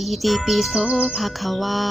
อิติปิโสภะคะวา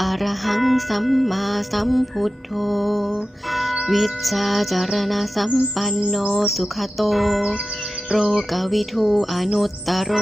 อะระหังสัมมาสัมพุทโธ วิชชาจารณะสัมปันโนสุขโต โรกวิทูอนุตตโร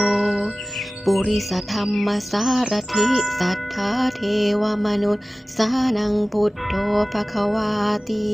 ปุริสธรรมสารถิสัทธาเทวมนุษย์สานังพุทโธภะคะวาติ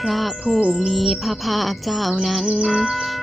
พระผู้มีพระภาคเจ้านั้น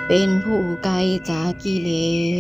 เป็นผู้ไกลจากกิเล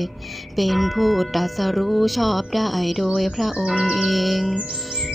ส เป็นผู้ตรัสรู้ชอบได้โดยพระองค์เอง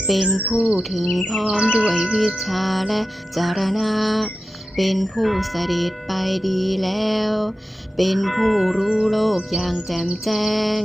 เป็นผู้ถึงพร้อมด้วยวิชาและจารณะ เป็นผู้เสด็จไปดีแล้ว เป็นผู้รู้โลกอย่างแจ่มแจ้ง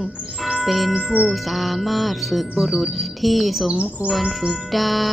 เป็นผู้สามารถฝึกบุรุษที่สมควรฝึกได้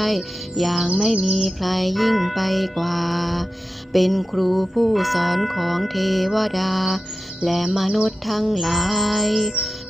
อย่างไม่มีใครยิ่งไปกว่า เป็นครูผู้สอนของเทวดา และมนุษย์ทั้งหลาย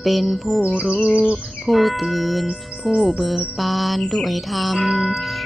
เป็นผู้รู้ผู้ตื่น ผู้เบิกบานด้วยธรรม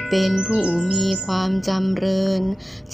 เป็นผู้มีความจำเริญ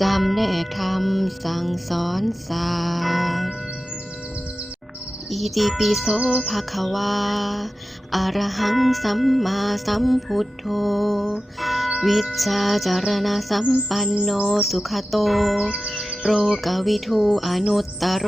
จำแนกธรรมสั่งสอนศาสตร์ อิติปิโสภะคะวาอะระหังสัมมาสัมพุทโธ วิชชาจารณสัมปันโนสุขโต โรกวิทูอนุตตโร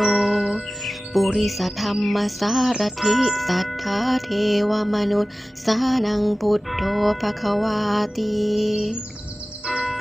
ปุริสธรรมสารถิสัทธาเทวมนุษย์สานังพุทโธภคะวาติ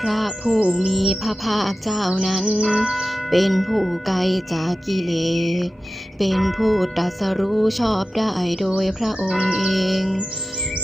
พระผู้มีพระภาคเจ้านั้น เป็นผู้ไกลจากกิเลส เป็นผู้ตรัสรู้ชอบได้โดยพระองค์เอง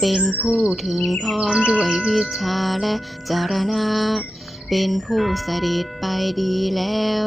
เป็นผู้ถึงพร้อมด้วยวิชาและจารณะ เป็นผู้เสด็จไปดีแล้ว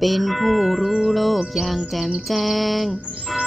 เป็นผู้รู้โลกอย่างแจ่มแจ้ง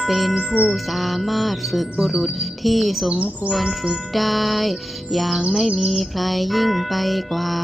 เป็นผู้สามารถฝึกบุรุษที่สมควรฝึกได้ อย่างไม่มีใครยิ่งไปกว่า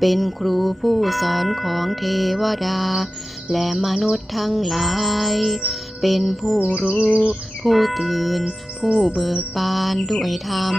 เป็นครูผู้สอนของเทวดา และมนุษย์ทั้งหลาย เป็นผู้รู้ ผู้ตื่น ผู้เบิกบานด้วยธรรม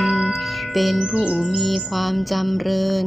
เป็นผู้มีความจำเริญ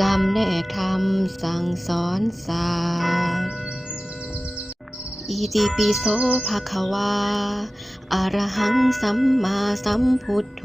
จำแนกธรรม สั่งสอนศาสตร์อิติปิโสภะคะวาอะรหังสัมมาสัมพุทโธ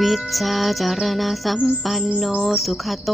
วิชชาจารณสัมปันโนสุขโต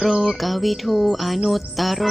โรกวิทูอนุตตโร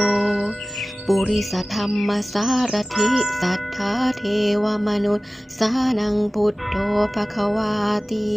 ปุริสธรรมสารถิสัทธาเทวมนุษย์สานังพุทโธภควาติ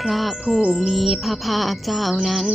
พระผู้มีพระภาคเจ้านั้น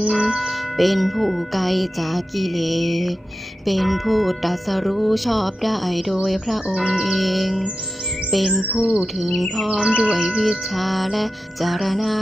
เป็นผู้ไกลจากกิเลส เป็นผู้ตรัสรู้ชอบได้โดยพระองค์เอง เป็นผู้ถึงพร้อมด้วยวิชาและจารณะ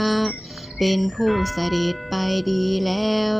เป็นผู้เสด็จไปดีแล้ว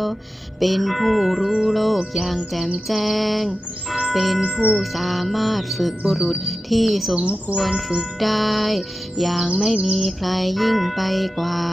เป็นผู้รู้โลกอย่างแจ่มแจ้ง เป็นผู้สามารถฝึกบุรุษที่สมควรฝึกได้ อย่างไม่มีใครยิ่งไปกว่า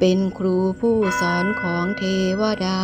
เป็นครูผู้สอนของเทวดา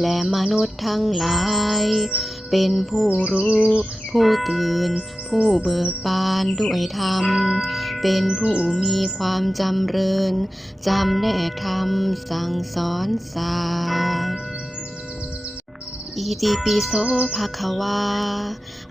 และมนุษย์ทั้งหลาย เป็นผู้รู้ ผู้ตื่น ผู้เบิกบานด้วยธรรม เป็นผู้มีความจำเริญ จำแนกธรรม สั่งสอนศาสตร์อิติปิโสภะคะวา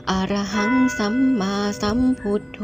อะรหังสัมมาสัมพุทโธ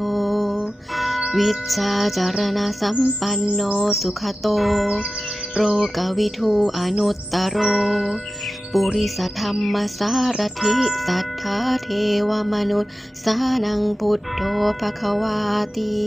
วิชชาจารณสัมปันโนสุขโต โรกวิทูอนุตตโร ปุริสธรรมสารถิสัทธาเทวมนุษย์ สานังพุทโธภคะวาติ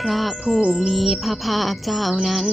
พระผู้มีพระภาคเจ้านั้น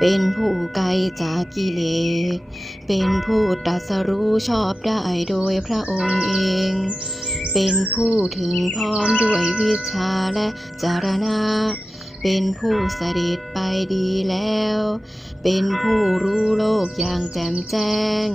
เป็นผู้ไกลจากกิเลส เป็นผู้ตรัสรู้ชอบได้โดยพระองค์เอง เป็นผู้ถึงพร้อมด้วยวิชาและจารณะ เป็นผู้เสด็จไปดีแล้ว เป็นผู้รู้โลกอย่างแจ่มแจ้ง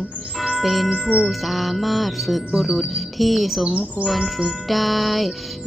เป็นผู้สามารถฝึกบุรุษที่สมควรฝึกได้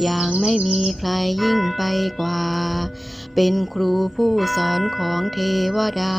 อย่างไม่มีใครยิ่งไปกว่า เป็นครูผู้สอนของเทวดา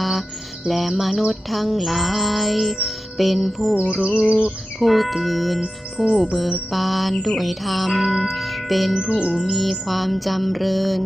และมนุษย์ทั้งหลาย เป็นผู้รู้ ผู้ตื่น ผู้เบิกบานด้วยธรรม เป็นผู้มีความจำเริญ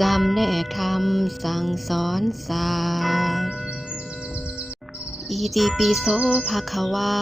จำแนกธรรมสั่งสอนศาสตร์อิติปิโสภะคะวา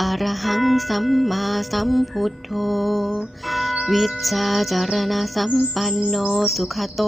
อะรหังสัมมาสัมพุทโธ วิชชาจารณะสัมปันโนสุขโต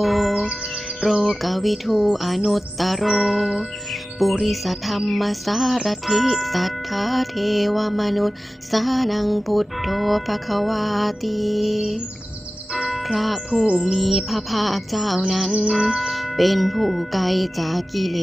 โรกวิทูอนุตตโร ปุริสธรรมสารถิสัทธาเทวมนุษย์สานังพุทโธภควาติพระผู้มีพระภาคเจ้านั้น เป็นผู้ไกลจากกิเล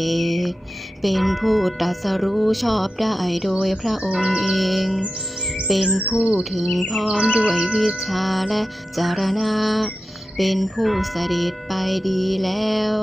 ส เป็นผู้ตรัสรู้ชอบได้โดยพระองค์เอง เป็นผู้ถึงพร้อมด้วยวิชาและจารณะเป็นผู้เสด็จไปดีแล้ว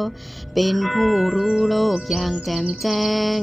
เป็นผู้รู้โลกอย่างแจ่มแจ้ง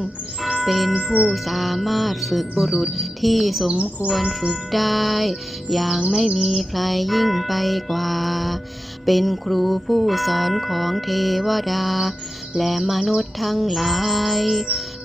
เป็นผู้สามารถฝึกบุรุษที่สมควรฝึกได้ อย่างไม่มีใครยิ่งไปกว่า เป็นครูผู้สอนของเทวดา และมนุษย์ทั้งหลาย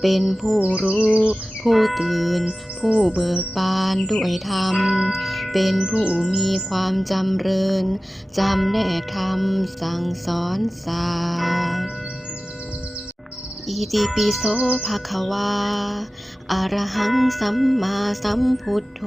เป็นผู้รู้ ผู้ตื่น ผู้เบิกบานด้วยธรรม เป็นผู้มีความจำเริญ จำแนกธรรม สั่งสอนศาสตร์อิติปิโสภะคะวาอะรหังสัมมาสัมพุทโธ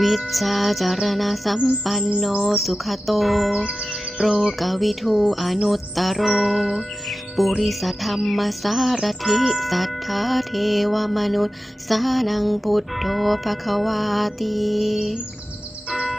วิชชาจารณะสัมปันโนสุขโต โรกวิทูอนุตตโร ปุริสธรรมสารถิสัทธาเทวมนุษย์ สานังพุทโธภควาติ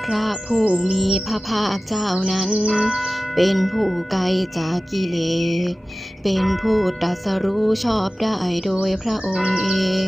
พระผู้มีพระภาคเจ้านั้น เป็นผู้ไกลจากกิเลส เป็นผู้ตรัสรู้ชอบได้โดยพระองค์เอง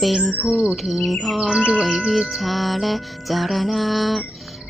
เป็นผู้ถึงพร้อมด้วยวิชาและจารณะ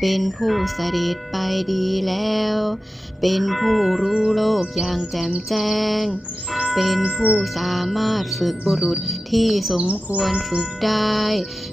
เป็นผู้เสด็จไปดีแล้ว เป็นผู้รู้โลกอย่างแจ่มแจ้ง เป็นผู้สามารถฝึกบุรุษที่สมควรฝึกได้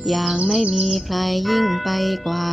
อย่างไม่มีใครยิ่งไปกว่า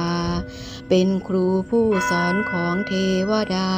เป็นครูผู้สอนของเทวดา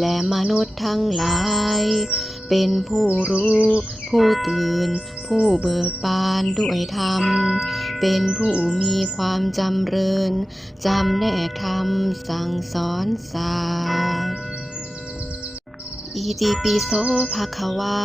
และมนุษย์ทั้งหลาย เป็นผู้รู้ ผู้ตื่น ผู้เบิกบานด้วยธรรม เป็นผู้มีความจำเริญ จำแนกธรรม สั่งสอนศาสตร์อิติปิโสภะคะวา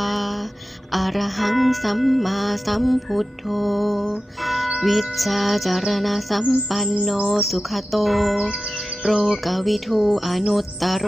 อะรหังสัมมาสัมพุทโธ วิชชาจารณะสัมปันโนสุขโต โรกวิทูอนุตตโร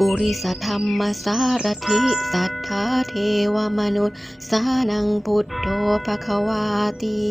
ปุริสธรรมสารถิสัทธาเทวมนุษย์สานังพุทโธภควาติ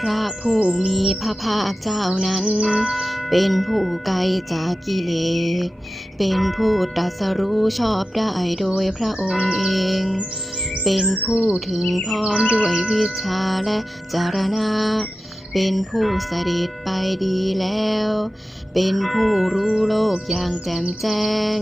พระผู้มีพระภาคเจ้านั้น เป็นผู้ไกลจากกิเลส เป็นผู้ตรัสรู้ชอบได้โดยพระองค์เอง เป็นผู้ถึงพร้อมด้วยวิชาและจารณะ เป็นผู้เสด็จไปดีแล้ว เป็นผู้รู้โลกอย่างแจ่มแจ้ง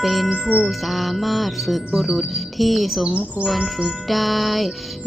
เป็นผู้สามารถฝึกบุรุษที่สมควรฝึกได้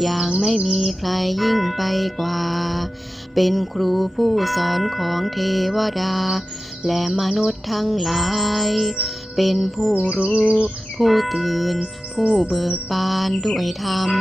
อย่างไม่มีใครยิ่งไปกว่า เป็นครูผู้สอนของเทวดา และมนุษย์ทั้งหลาย เป็นผู้รู้ ผู้ตื่น ผู้เบิกบานด้วยธรรม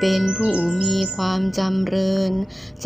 เป็นผู้มีความจำเริญ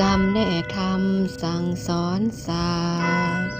จำแนกธรรม สั่งสอนศาสตร์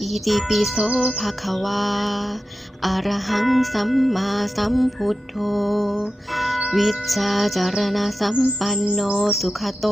อิติปิโสภะคะวาอะรหังสัมมาสัมพุทโธ วิชชาจารณะสัมปันโนสุขโต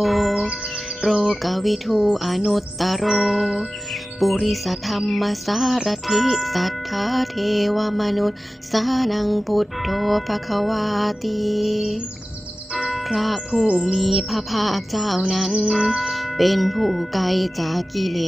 โรกวิทูอนุตตโร ปุริสธรรมสารถิสัทธาเทวมนุษย์สานังพุทโธภควาติพระผู้มีพระภาคเจ้านั้น เป็นผู้ไกลจากกิเล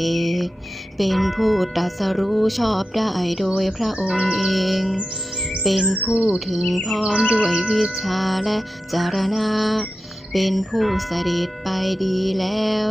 ส เป็นผู้ตรัสรู้ชอบได้โดยพระองค์เอง เป็นผู้ถึงพร้อมด้วยวิชาและจารณะ เป็นผู้เสด็จไปดีแล้ว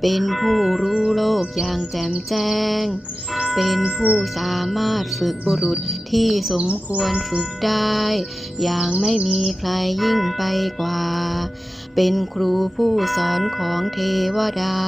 เป็นผู้รู้โลกอย่างแจ่มแจ้ง เป็นผู้สามารถฝึกบุรุษที่สมควรฝึกได้ อย่างไม่มีใครยิ่งไปกว่า เป็นครูผู้สอนของเทวดา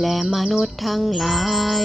และมนุษย์ทั้งหลาย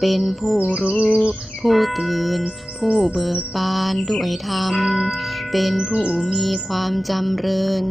เป็นผู้รู้ ผู้ตื่น ผู้เบิกบานด้วยธรรม เป็นผู้มีความจำเริญ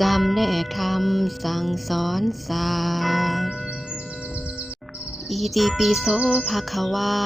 จำแนกธรรมสั่งสอนศาสตร์อิติปิโสภะคะวา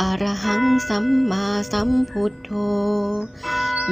อะรหังสัมมาสัมพุทโธ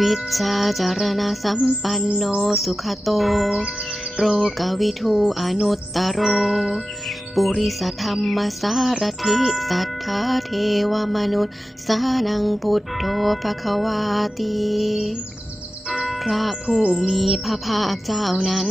วิชชาจารณสัมปันโนสุขโต โรกวิทูอนุตตโร ปุริสธรรมสารถิสัทธาเทวมนุษย์สานังพุทโธภควาติพระผู้มีพระภาคเจ้านั้น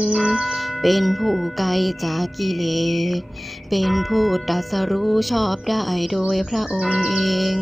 เป็นผู้ไกลจากกิเลส เป็นผู้ตรัสรู้ชอบได้โดยพระองค์เอง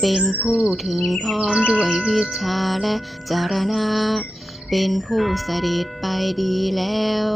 เป็นผู้ถึงพร้อมด้วยวิชาและจารณะ เป็นผู้เสด็จไปดีแล้ว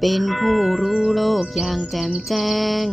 เป็นผู้รู้โลกอย่างแจ่มแจ้ง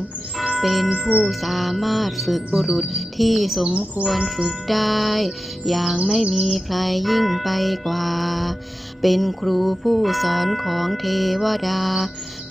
เป็นผู้สามารถฝึกบุรุษที่สมควรฝึกได้ อย่างไม่มีใครยิ่งไปกว่า เป็นครูผู้สอนของเทวดา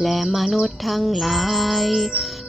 และมนุษย์ทั้งหลาย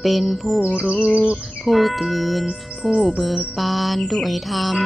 เป็นผู้รู้ ผู้ตื่น ผู้เบิกบานด้วยธรรม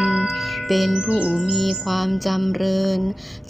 เป็นผู้มีความจำเริญ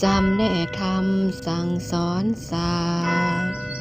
จำแนกธรรมสั่งสอนศาสตร์